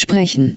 Sprechen.